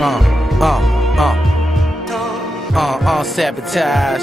Uh, uh, uh, uh, uh, sabotage.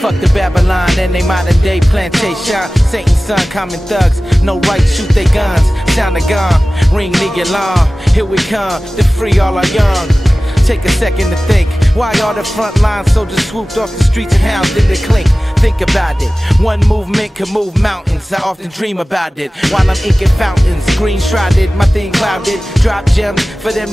Fuck the Babylon and they modern day plantation. Satan's son, common thugs, no right, shoot they guns. Sound the gun, ring nigga long. Here we come to free all our young. Take a second to think. Why all the front frontline soldiers swooped off the streets and hounded the clink? Think about it. One movement could move mountains. I often dream about it. While I'm inking fountains, green shrouded, my thing clouded. Drop gems for them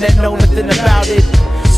that know nothing about it.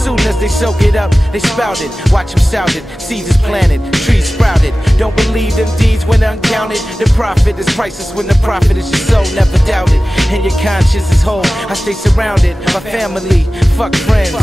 Soon as they soak it up, they spout it. Watch them sound it. Seeds is planted, trees sprouted. Don't believe them deeds when uncounted. The profit is priceless when the profit is your soul. Never doubt it. And your conscience is whole. I stay surrounded by family. Fuck friends.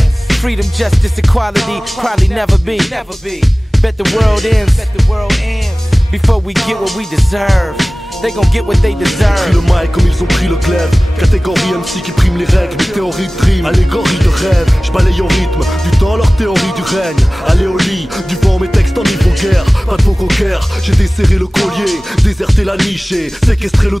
Freedom, justice, equality. Probably never be. Never be. Bet the world ends. Bet the world ends. Before we get what we deserve. They gon' get what they deserve. le mic comme ils ont pris le glaive. Catégorie MC qui prime les règles Mes théories de dream, allégorie de rêve Je balaye au rythme du temps leur théorie du règne. Aller au lit, du vent mes textes en niveau guerre. Pas de faux coquère, j'ai desserré le collier. Déserté la niche et séquestré le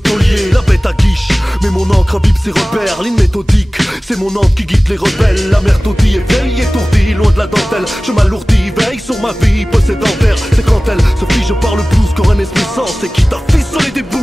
taulier. La bête à guiche, mais mon encre imbibe ses repères. Ligne méthodique, c'est mon encre qui guide les rebelles. La mère taudie éveille étourdie, loin de la dentelle. Je m'alourdis, veille sur ma vie possédentaire C'est quand elle se fige par le blues qu'aura un esprit sens Et qui t'a ficelé des bouts,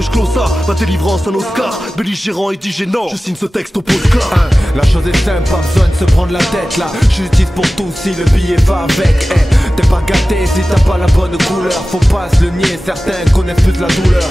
je close ça, ma délivrance un Oscar Belligérant et digénant, je signe ce texte au postcard Hein, La chose est simple, pas besoin de se prendre la tête là. Justice pour tous si le billet va avec. Eh, T'es pas gâté si t'as pas la bonne couleur. Faut pas se le nier, certains connaissent plus la douleur.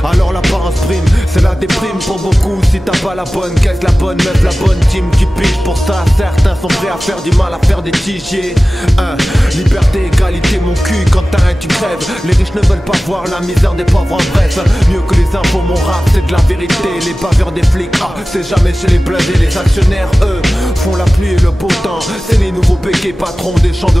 Alors l'apparence prime, c'est la déprime pour beaucoup. Si t'as pas la bonne caisse, la bonne meuf, la bonne team qui pige Pour ça certains sont prêts à faire du mal, à faire des tigiers. Hein, Liberté, égalité, mon cul, quand un tu crèves. Les riches ne veulent pas voir la misère des pauvres en bref. Mieux que les infos, mon rap c'est de la vérité Les bavures des flics, ah, c'est jamais chez les blindés Les actionnaires, eux, font la pluie et le beau temps. C'est les nouveaux péqués, patrons des champs de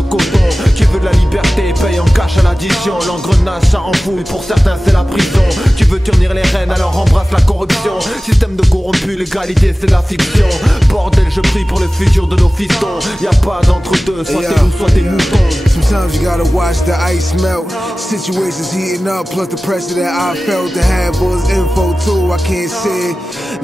coton. Qui veut de la liberté, paye en cash à l'addition. L'engrenage, ça en fout, pour certains c'est la prison. Tu veux tenir les rênes, alors embrasse la corruption. Système de corrompu, l'égalité c'est la fiction. Bordel, je prie pour le futur de nos fistons. Y a pas d'entre-deux, soit t'es loup, soit t'es mouton. Sometimes you gotta watch the ice melt. Situations heating up, plus the pressure that I felt to have was info too. I can't say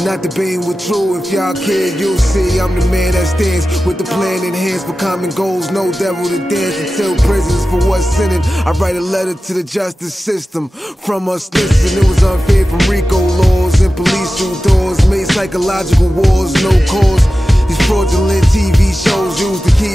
Not not being with true. If y'all care, you'll see I'm the man that stands with the plan in hands for common goals. No devil to dance until prisons for what's sinning. I write a letter to the justice system from us. Listen, it was unfair from RICO laws and police through doors. Made psychological wars, no cause. These fraudulent TV shows used to keep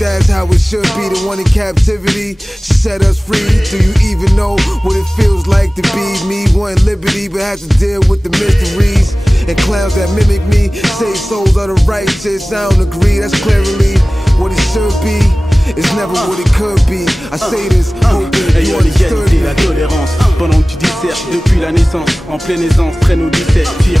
that's how it should be? The one in captivity, she set us free. Do you even know what it feels like to be me? Wanting liberty, but have to deal with the mysteries and clowns that mimic me. Say souls are the righteous. I don't agree. That's clearly what it should be. It's never what it could be. I say this, you yo, understood l'égalité, la tolérance. Pendant que tu dissertes depuis la naissance En pleine aisance, traîne au 17 Tire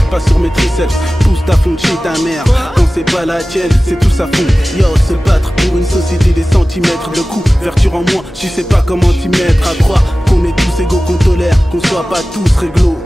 pas sur mes triceps Pousse ta fonte chez ta mère. Quand c'est pas la tienne, c'est tout ça fond Yo, se battre pour une société des centimètres de couverture en moins Tu sais pas comment t'y mettre. À croire qu'on est tous égaux, qu'on tolère Qu'on soit pas tous réglo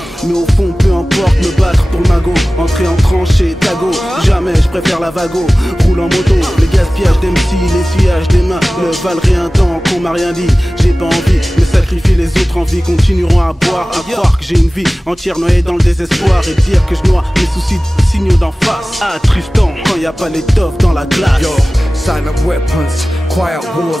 mais au fond, peu importe, me battre pour ma go. Entrer en tranchée, tago. Jamais, je préfère la vago Roule en moto, les gaspillages d'MC L'essuyage des mains ne valent rien tant qu'on m'a rien dit. J'ai pas envie, mais sacrifier les autres en vie. Continueront à boire, à croire que j'ai une vie entière noyée dans le désespoir Et dire que je noie mes soucis de signaux d'en face. Ah Tristan, quand y a pas l'étoffe dans la glace Yo, silent weapons, quiet wars,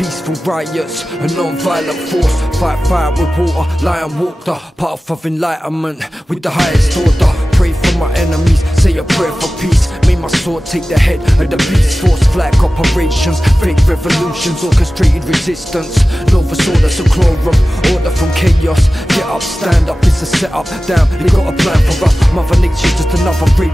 peaceful riots, a non-violent force. Fight fire with water, lion walk the path of enlightenment with the highest order. Pray for my enemies, say a prayer for peace. May my sword take the head of the beast. Force flag operations, fake revolutions, orchestrated resistance. Novus order, seclorum, order from chaos. Up, stand up, it's a setup. Down, they got a plan for us. Mother Nature's just another rape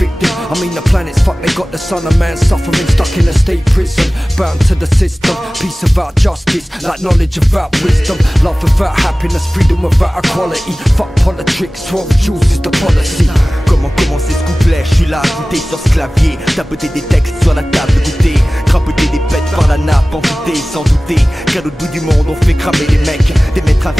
victim. I mean, the planet's fucked, they got the son of man suffering, stuck in a state prison. Bound to the system, peace without justice, like knowledge without wisdom. Love without happiness, freedom without equality. Fuck politics, 12 jewels is the policy. Comment commencer ce couplet Je suis là, goûter sur ce clavier Tapoter des textes sur la table, goûter Crapoter des pètes par la nappe, envoûter sans douter Qu'à l'autre bout du monde on fait cramer les mecs Des maîtres à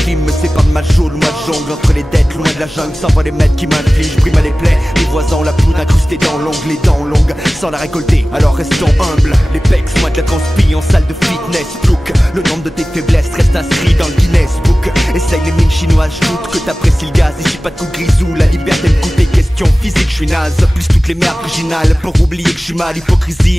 film me séparent de ma jaune, moi jongle entre les dettes Loin de la jungle, sans voir les mecs qui m'infligent. Brime à les plaies, les voisins la poudre incrustée dans l'ongle Les dents longues, sans la récolter, alors restons humbles Les pecs, moi de la transpi en salle de fitness. Plouc, le nombre de tes faiblesses reste inscrit dans le Guinness Book. Essaye les mines chinoises, je que t'apprécies le gaz. Ici pas de coup grisou, la liberté me coûte des questions physiques, je suis naze. Plus toutes les merdes originales pour oublier que je suis mal. Hypocrisie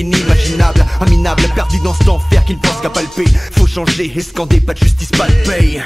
inimaginable, minable Perdu dans cet enfer qui ne pense qu'à palper. Faut changer et scander, pas de justice, pas de paye